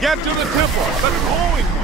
Get to the temple, the glowing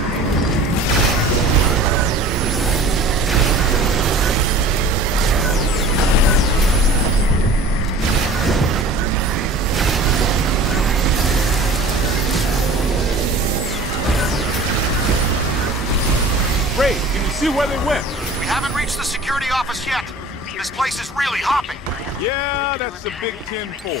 security office yet. This place is really hopping. Yeah, that's the Big Ten Four.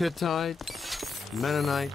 Hittite, Mennonite,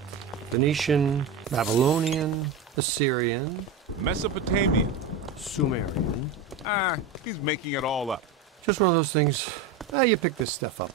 Phoenician, Babylonian, Assyrian, Mesopotamian. Sumerian. Ah, he's making it all up. Just one of those things. Ah, you pick this stuff up.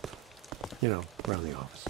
You know, around the office.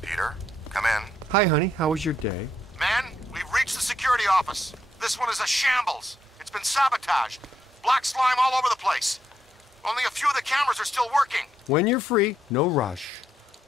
Peter, come in. Hi, honey. How was your day? Man, we've reached the security office. This one is a shambles. It's been sabotaged. Black slime all over the place. Only a few of the cameras are still working. When you're free, no rush.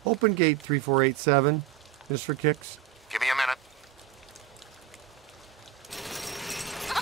Open gate 3487. Just for kicks. Give me a minute.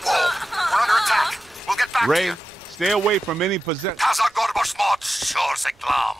Whoa, we're under attack. We'll get back to Ray, stay away from any possess. Tazagorbos mod sure siglam.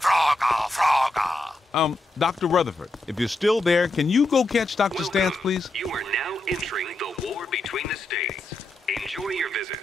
Froga, froga. Um, Dr. Rutherford, if you're still there, can you go catch Dr. Stantz, Welcome. please? You are now entering the war between the states. Enjoy your visit.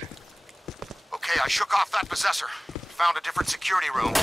Okay, I shook off that possessor. Found a different security room.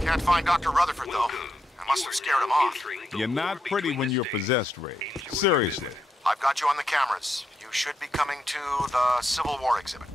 Can't find Dr. Rutherford, though. I must have are scared him off. You're not pretty when you're possessed, Ray. Seriously. I've got you on the cameras. You should be coming to the Civil War exhibit.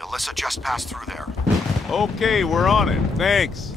Ilyssa just passed through there. Okay, we're on it. Thanks.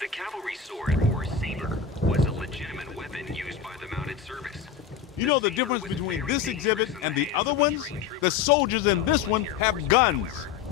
The cavalry sword, or saber, was a legitimate weapon used by the mounted service. You know the difference between this exhibit and the other ones? The soldiers in this one have guns.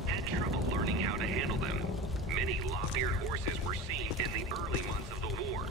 Had trouble learning how to handle them. Many lop-eared horses were seen in the early months of the war.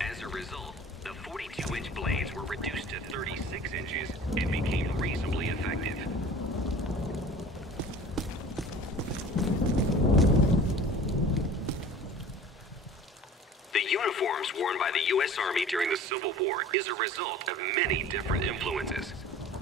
As a result, the 42-inch blades were reduced to 36 inches and became reasonably effective. The uniforms worn by the U.S. Army during the Civil War is a result of many different influences.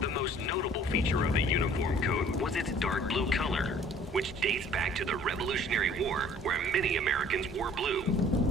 The most notable feature of the uniform coat was its dark blue color, which dates back to the Revolutionary War, where many Americans wore blue.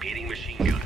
Repeating machine gun.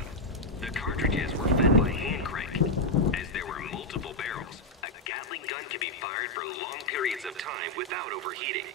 The cartridges were fed by hand crank. As there were multiple barrels, a Gatling gun could be fired for long periods of time without overheating.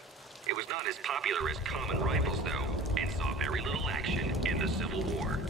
It was not as popular as common rifles, though, and saw very little action in the Civil War.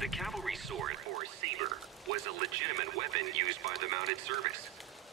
The cavalry sword, or saber, was a legitimate weapon used by the mounted service.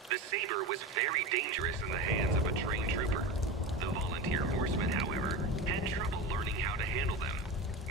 The saber was very dangerous in the hands of a trained trooper. The volunteer horsemen, however, had trouble learning how to handle them.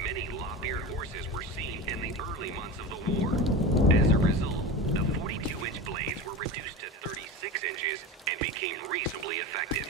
Many lop-eared horses were seen in the early months of the war. As a result, the 42-inch blades were reduced to 36 inches and became reasonably effective.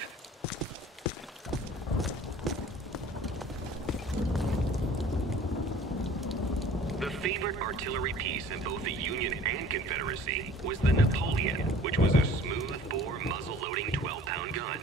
The favorite artillery piece in both the Union and Confederacy was the Napoleon, which was a smooth-bore muzzle-loading 12-pound gun.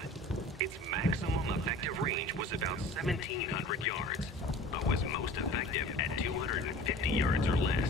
Its maximum effective range was about 1,700 yards, but was most effective at 250 yards or less.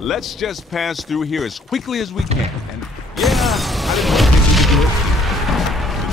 Let's just pass through here as quickly as we can. And yeah, I didn't think we could do it.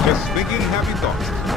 Just thinking happy thoughts.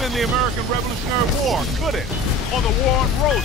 Been the American Revolutionary War, could it? Or the war on roses.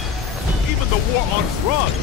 Even the war on drugs.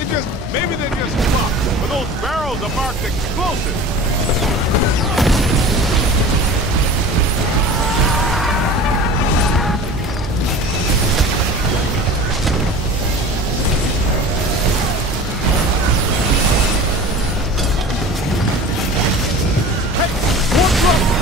It just, maybe they're just trucks, but those barrels are marked explosive.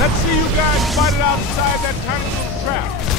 Let's see you guys fight it outside that tiny little trap.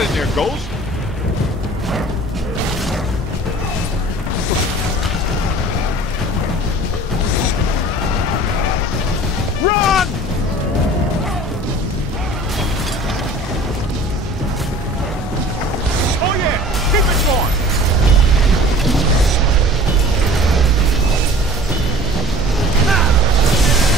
out of there, Ghost.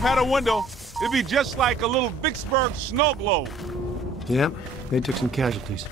Had a window. It'd be just like a little Vicksburg snow globe. Yep, they took some casualties.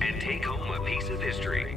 and take home a piece of history.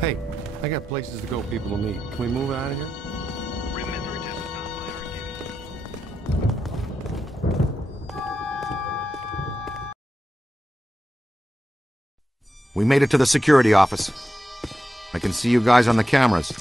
Hey, I got places to go people to meet. Can we move out of here? We made it to the security office. I can see you guys on the cameras.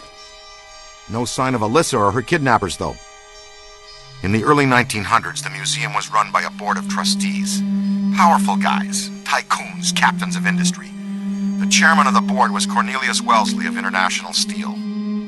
No sign of Ilyssa or her kidnappers, though. In the early 1900s, the museum was run by a board of trustees. Powerful guys, tycoons, captains of industry. The chairman of the board was Cornelius Wellesley of International Steel.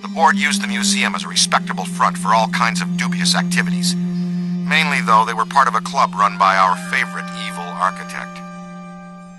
The board used the museum as a respectable front for all kinds of dubious activities. Mainly, though, they were part of a club run by our favorite evil architect.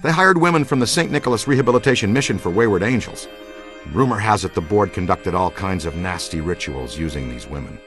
They hired women from the St. Nicholas Rehabilitation Mission for Wayward Angels. Rumor has it the board conducted all kinds of nasty rituals using these women.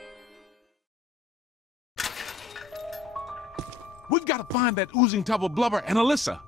We've got to find that oozing tub of blubber and Ilyssa.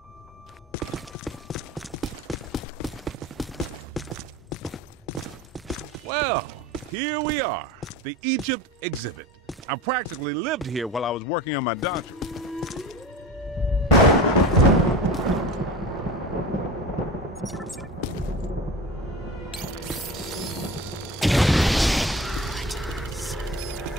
Well, here we are, the Egypt exhibit. I practically lived here while I was working on my doctorate.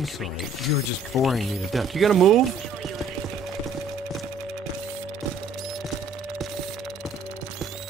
I'm sorry. You were just boring me to death. You gotta move?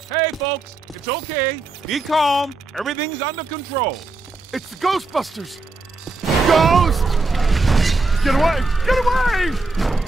Hey, folks, it's okay. Be calm. Everything's under control. It's the Ghostbusters! Ghost! Get away! Get away!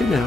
It now.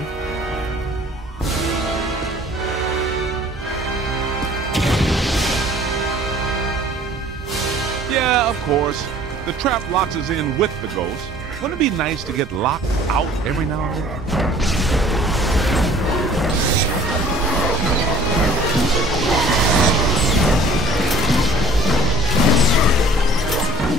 Yeah, of course. The trap locks us in with the ghost. Wouldn't it be nice to get locked out every now and then?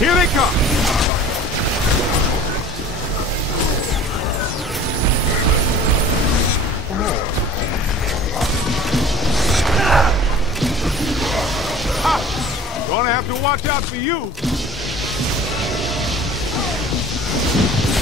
here they come. Gonna have to watch out for you.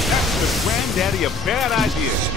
That's the granddaddy of bad ideas.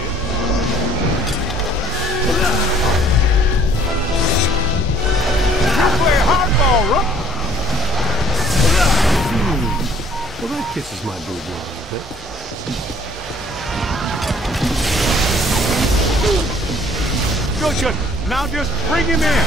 You play hardball, Rook. Well, that kisses my boob a little bit. Good, good. Now just bring him in.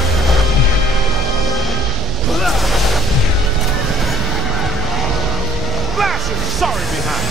Blast him! Sorry behind.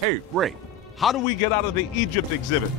Hey, Ray, how do we get out of the Egypt exhibit?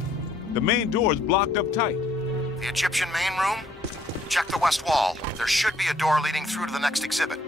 The main door is blocked up tight. The Egyptian main room? Check the west wall. There should be a door leading through to the next exhibit.